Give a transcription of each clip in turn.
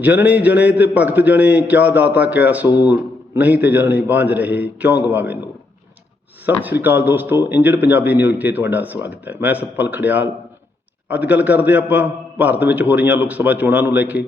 ਜਨਨੀ ਜਣੇ ਤੇ ਭਗਤ ਜਣੇ, ਕਿਆ ਦਾਤਾ ਕਿਆ ਸੂਰ? ਨਹੀਂ ਤੇ ਜਨਨੀ ਬਾਂਝ ਰਹੇ, ਕਿਉਂ ਗਵਾਵੇ ਨੂੰ ਸਤਿ ਸ਼੍ਰੀ ਅਕਾਲ ਦੋਸਤੋ ਇੰਜੜ ਪੰਜਾਬੀ ਨਿਊਜ਼ ਤੇ ਤੁਹਾਡਾ ਸਵਾਗਤ ਹੈ। ਮੈਂ ਸਤਪਾਲ ਖੜਿਆਲ। ਅੱਜ ਗੱਲ ਕਰਦੇ ਹਾਂ ਆਪਾਂ ਭਾਰਤ ਵਿੱਚ ਹੋ ਰਹੀਆਂ ਲੋਕ ਸਭਾ ਚੋਣਾਂ ਨੂੰ ਲੈ ਕੇ,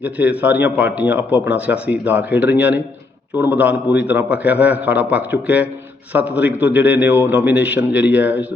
ਜਿੱਥੇ ਸਾਰੀਆਂ ਪਾਰਟੀਆਂ ਆਪੋ ਆਪਣਾ ਸਿਆਸੀ ਦਾ ਖੇਡ ਰਹੀਆਂ ਨੇ। ਚੋਣ ਮੈਦਾਨ ਪੂਰੀ ਤਰ੍ਹਾਂ ਭਖਿਆ ਹੋਇਆ ਹੈ ਅਖਾੜਾ ਪੱਕ ਚੁੱਕਿਆ ਹੈ। 7 ਤਰੀਕ ਤੋਂ ਜਿਹੜੇ ਨੇ ਉਹ ਨੋਮੀਨੇਸ਼ਨ ਜਿਹੜੀ ਹੈ, ਇਸ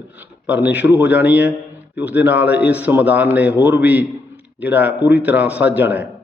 ਭਰਨੀ ਸ਼ੁਰੂ ਹੋ ਜਾਣੀ ਹੈ। ਤੇ ਉਸ ਦੇ ਨਾਲ ਇਸ ਮੈਦਾਨ ਨੇ ਹੋਰ ਵੀ ਜਿਹੜਾ ਪੂਰੀ ਤਰ੍ਹਾਂ ਸੱਜ ਜਾਣਾ ਹੈ।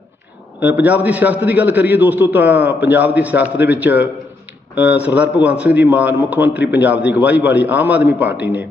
ਪੰਜਾਬ ਦੀ ਸਿਆਸਤ ਦੀ ਗੱਲ ਕਰੀਏ ਦੋਸਤੋ ਤਾਂ ਪੰਜਾਬ ਦੀ ਸਿਆਸਤ ਦੇ ਵਿੱਚ ਸਰਦਾਰ ਭਗਵੰਤ ਸਿੰਘ ਜੀ ਮਾਨ ਮੁੱਖ ਮੰਤਰੀ ਪੰਜਾਬ ਦੀ ਅਗਵਾਈ ਵਾਲੀ ਆਮ ਆਦਮੀ ਪਾਰਟੀ ਨੇ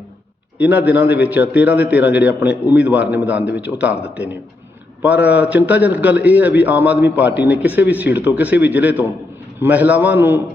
ਇਹਨਾਂ ਦਿਨਾਂ ਦੇ ਵਿੱਚ 13 ਦੇ 13 ਜਿਹੜੇ ਆਪਣੇ ਉਮੀਦਵਾਰ ਨੇ ਮੈਦਾਨ ਦੇ ਵਿੱਚ ਉਤਾਰ ਦਿੱਤੇ ਨੇ। ਪਰ ਚਿੰਤਾਜਨਕ ਗੱਲ ਇਹ ਹੈ ਵੀ ਆਮ ਆਦਮੀ ਪਾਰਟੀ ਨੇ ਕਿਸੇ ਵੀ ਸੀਟ ਤੋਂ, ਕਿਸੇ ਵੀ ਜ਼ਿਲ੍ਹੇ ਤੋਂ ਮਹਿਲਾਵਾਂ ਨੂੰ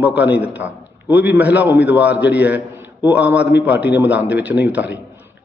ਮੌਕਾ ਨਹੀਂ ਦਿੱਤਾ। ਕੋਈ ਵੀ ਮਹਿਲਾ ਉਮੀਦਵਾਰ ਜਿਹੜੀ ਹੈ, ਉਹ ਆਮ ਆਦਮੀ ਪਾਰਟੀ ਨੇ ਮੈਦਾਨ ਦੇ ਵਿੱਚ ਨਹੀਂ ਉਤਾਰੀ।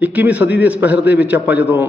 21ਵੀਂ ਸਦੀ ਦੇ ਇਸ ਪਹਿਰ ਦੇ ਵਿੱਚ ਆਪਾਂ ਜਦੋਂ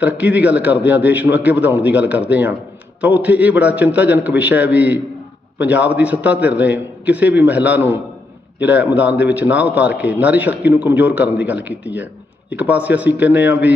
ਤਰੱਕੀ ਦੀ ਗੱਲ ਕਰਦੇ ਹਾਂ, ਦੇਸ਼ ਨੂੰ ਅੱਗੇ ਵਧਾਉਣ ਦੀ ਗੱਲ ਕਰਦੇ ਹਾਂ ਤਾਂ ਉੱਥੇ ਇਹ ਬੜਾ ਚਿੰਤਾਜਨਕ ਵਿਸ਼ਾ ਹੈ ਵੀ ਪੰਜਾਬ ਦੀ ਸੱਤਾ ਧਿਰ ਨੇ ਕਿਸੇ ਵੀ ਮਹਿਲਾ ਨੂੰ ਜਿਹੜਾ ਮੈਦਾਨ ਦੇ ਵਿੱਚ ਨਾ ਉਤਾਰ ਕੇ ਨਾਰੀ ਸ਼ਕਤੀ ਨੂੰ ਕਮਜ਼ੋਰ ਕਰਨ ਦੀ ਗੱਲ ਕੀਤੀ ਹੈ। ਇੱਕ ਪਾਸੇ ਅਸੀਂ ਕਹਿੰਦੇ ਹਾਂ ਵੀ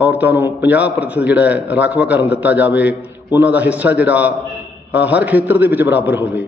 ਔਰਤਾਂ ਨੂੰ 50% ਜਿਹੜਾ ਰਾਖਵਾ ਕਰਨ ਦਿੱਤਾ ਜਾਵੇ, ਉਹਨਾਂ ਦਾ ਹਿੱਸਾ ਜਿਹੜਾ ਹਰ ਖੇਤਰ ਦੇ ਵਿੱਚ ਬਰਾਬਰ ਹੋਵੇ।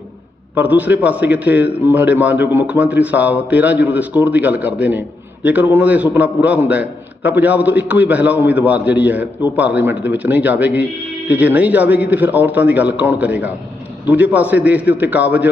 ਪਰ ਦੂਸਰੇ ਪਾਸੇ ਕਿੱਥੇ ਸਾਡੇ ਮਾਨਯੋਗ ਮੁੱਖ ਮੰਤਰੀ ਸਾਹਿਬ 13 ਜ਼ੀਰੋ ਦੇ ਸਕੋਰ ਦੀ ਗੱਲ ਕਰਦੇ ਨੇ ਜੇਕਰ ਉਹਨਾਂ ਦਾ ਇਹ ਸੁਪਨਾ ਪੂਰਾ ਹੁੰਦਾ ਹੈ, ਤਾਂ ਪੰਜਾਬ ਤੋਂ ਇੱਕ ਵੀ ਮਹਿਲਾ ਉਮੀਦਵਾਰ ਜਿਹੜੀ ਹੈ, ਉਹ ਪਾਰਲੀਮੈਂਟ ਦੇ ਵਿੱਚ ਨਹੀਂ ਜਾਵੇਗੀ। ਤੇ ਜੇ ਨਹੀਂ ਜਾਵੇਗੀ, ਤੇ ਫਿਰ ਔਰਤਾਂ ਦੀ ਗੱਲ ਕੌਣ ਕਰੇਗਾ? ਦੂਜੇ ਪਾਸੇ ਦੇਸ਼ ਦੇ ਉੱਤੇ ਕਾਬਜ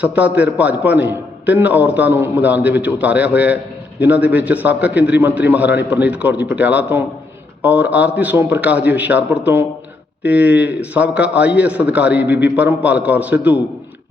ਸੱਤਾ ਧਿਰ ਭਾਜਪਾ ਨੇ ਤਿੰਨ ਔਰਤਾਂ ਨੂੰ ਮੈਦਾਨ ਦੇ ਵਿੱਚ ਉਤਾਰਿਆ ਹੋਇਆ ਹੈ, ਜਿਨ੍ਹਾਂ ਦੇ ਵਿੱਚ ਸਾਬਕਾ ਕੇਂਦਰੀ ਮੰਤਰੀ ਮਹਾਰਾਣੀ ਪ੍ਰਨੀਤ ਕੌਰ ਜੀ ਪਟਿਆਲਾ ਤੋਂ ਔਰ ਆਰਤੀ ਸੋਮ ਪ੍ਰਕਾਸ਼ ਜੀ ਹੁਸ਼ਿਆਰਪੁਰ ਤੋਂ ਤੇ ਸਾਬਕਾ ਆਈਏਐਸ ਅਧਿਕਾਰੀ ਬੀਬੀ ਪਰਮਪਾਲ ਕੌਰ ਸਿੱਧੂ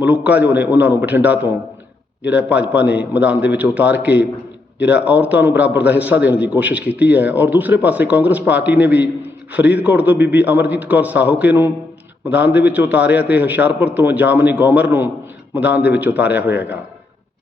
ਮਲੂਕਾ ਜੋ ਨੇ ਉਹਨਾਂ ਨੂੰ ਬਠਿੰਡਾ ਤੋਂ ਜਿਹੜਾ ਭਾਜਪਾ ਨੇ ਮੈਦਾਨ ਦੇ ਵਿੱਚ ਉਤਾਰ ਕੇ ਜਿਹੜਾ ਔਰਤਾਂ ਨੂੰ ਬਰਾਬਰ ਦਾ ਹਿੱਸਾ ਦੇਣ ਦੀ ਕੋਸ਼ਿਸ਼ ਕੀਤੀ ਹੈ ਔਰ ਦੂਸਰੇ ਪਾਸੇ ਕਾਂਗਰਸ ਪਾਰਟੀ ਨੇ ਵੀ ਫਰੀਦਕੋਟ ਤੋਂ ਬੀਬੀ ਅਮਰਜੀਤ ਕੌਰ ਸਾਹੋਕੇ ਨੂੰ ਮੈਦਾਨ ਦੇ ਵਿੱਚ ਉਤਾਰਿਆ ਤੇ ਹੁਸ਼ਿਆਰਪੁਰ ਤੋਂ ਜਾਮਨੀ ਗੌਮਰ ਨੂੰ ਮੈਦਾਨ ਦੇ ਵਿੱਚ ਉਤਾਰਿਆ ਹੋਇਆ ਹੈਗਾ।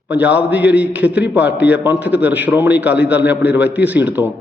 ਪੰਜਾਬ ਦੀ ਜਿਹੜੀ ਖੇਤਰੀ ਪਾਰਟੀ ਹੈ, ਪੰਥਕ ਦਲ, ਸ਼੍ਰੋਮਣੀ ਅਕਾਲੀ ਦਲ ਨੇ ਆਪਣੀ ਰਵਾਇਤੀ ਸੀਟ ਤੋਂ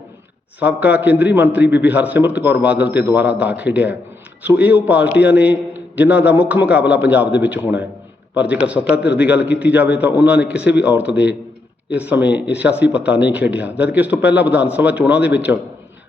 ਸਾਬਕਾ ਕੇਂਦਰੀ ਮੰਤਰੀ ਬੀਬੀ ਹਰਸਿਮਰਤ ਕੌਰ ਬਾਦਲ ਤੇ ਦੁਆਰਾ ਦਾ ਖੇਡਿਆ ਸੋ ਇਹ ਉਹ ਪਾਰਟੀਆਂ ਨੇ ਜਿਨ੍ਹਾਂ ਦਾ ਮੁੱਖ ਮੁਕਾਬਲਾ ਪੰਜਾਬ ਦੇ ਵਿੱਚ ਹੋਣਾ ਹੈ। ਪਰ ਜੇਕਰ ਸੱਤਾ ਧਿਰ ਦੀ ਗੱਲ ਕੀਤੀ ਜਾਵੇ ਤਾਂ ਉਹਨਾਂ ਨੇ ਕਿਸੇ ਵੀ ਔਰਤ ਦੇ ਇਸ ਸਮੇਂ ਇਹ ਸਿਆਸੀ ਪੱਤਾ ਨਹੀਂ ਖੇਡਿਆ। ਜਦਕਿ ਇਸ ਤੋਂ ਪਹਿਲਾਂ ਵਿਧਾਨ ਸਭਾ ਚੋਣਾਂ ਦੇ ਵਿੱਚ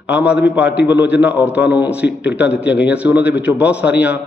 ਆਮ ਆਦਮੀ ਪਾਰਟੀ ਵੱਲੋਂ ਜਿਨ੍ਹਾਂ ਔਰਤਾਂ ਨੂੰ ਸੀ ਟਿਕਟਾਂ ਦਿੱਤੀਆਂ ਗਈਆਂ ਸੀ, ਉਹਨਾਂ ਦੇ ਵਿੱਚੋਂ ਬਹੁਤ ਸਾਰੀਆਂ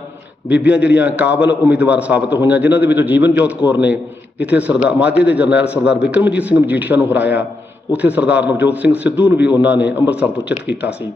ਬੀਬੀਆਂ ਜਿਹੜੀਆਂ ਕਾਬਲ ਉਮੀਦਵਾਰ ਸਾਬਤ ਹੋਈਆਂ, ਜਿਨ੍ਹਾਂ ਦੇ ਵਿੱਚੋਂ ਜੀਵਨਜੋਤ ਕੌਰ ਨੇ ਜਿੱਥੇ ਸਰਦਾਰ, ਮਾਝੇ ਦੇ ਜਰਨੈਲ ਸਰਦਾਰ ਵਿਕਰਮਜੀਤ ਸਿੰਘ ਮਜੀਠੀਆ ਨੂੰ ਹਰਾਇਆ। ਉੱਥੇ ਸਰਦਾਰ ਨਵਜੋਤ ਸਿੰਘ ਸਿੱਧੂ ਨੂੰ ਵੀ ਉਹਨਾਂ ਨੇ ਅੰਮ੍ਰਿਤਸਰ ਤੋਂ ਚਿੱਤ ਕੀਤਾ ਸੀ।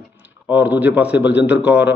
ਔਰ ਦੂਜੇ ਪਾਸੇ ਬਲਜਿੰਦਰ ਕੌਰ,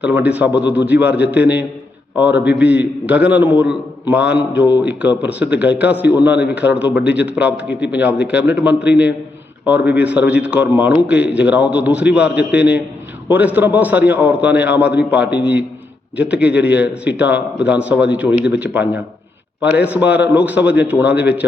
ਤਲਵੰਡੀ ਸਾਬੋ ਤੋਂ ਦੂਜੀ ਵਾਰ ਜਿੱਤੇ ਨੇ। ਔਰ ਬੀਬੀ ਗਗਨ ਅਨਮੋਲ ਮਾਨ, ਜੋ ਇੱਕ ਪ੍ਰਸਿੱਧ ਗਾਇਕਾ ਸੀ, ਉਹਨਾਂ ਨੇ ਵੀ ਖਰੜ ਤੋਂ ਵੱਡੀ ਜਿੱਤ ਪ੍ਰਾਪਤ ਕੀਤੀ, ਪੰਜਾਬ ਦੇ ਕੈਬਨਿਟ ਮੰਤਰੀ ਨੇ। ਔਰ ਬੀਬੀ ਸਰਵਜੀਤ ਕੌਰ ਮਾਣੂ ਕੇ ਜਗਰਾਉਂ ਤੋਂ ਦੂਸਰੀ ਵਾਰ ਜਿੱਤੇ ਨੇ। ਔਰ ਇਸ ਤਰ੍ਹਾਂ ਬਹੁਤ ਸਾਰੀਆਂ ਔਰਤਾਂ ਨੇ ਆਮ ਆਦਮੀ ਪਾਰਟੀ ਦੀ ਜਿੱਤ ਕੇ ਜਿਹੜੀ ਹੈ ਸੀਟਾਂ ਵਿਧਾਨ ਸਭਾ ਦੀ ਝੋਲੀ ਦੇ ਵਿੱਚ ਪਾਈਆਂ। ਪਰ ਇਸ ਵਾਰ ਲੋਕ ਸਭਾ ਦੀਆਂ ਚੋਣਾਂ ਦੇ ਵਿੱਚ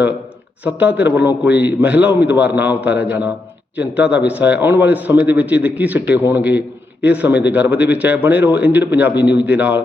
ਸੱਤਾ ਧਿਰ ਵੱਲੋਂ ਕੋਈ ਮਹਿਲਾ ਉਮੀਦਵਾਰ ਨਾ ਉਤਾਰਿਆ ਜਾਣਾ, ਚਿੰਤਾ ਦਾ ਵਿਸ਼ਾ ਹੈ। ਆਉਣ ਵਾਲੇ ਸਮੇਂ ਦੇ ਵਿੱਚ ਇਹਦੇ ਕੀ ਸਿੱਟੇ ਹੋਣਗੇ? ਇਸ ਸਮੇਂ ਦੇ ਗਰਭ ਦੇ ਵਿੱਚ ਹੈ। ਬਣੇ ਰਹੋ ਇੰਜਣ ਪੰਜਾਬੀ ਨਿਊਜ਼ ਦੇ ਨਾਲ।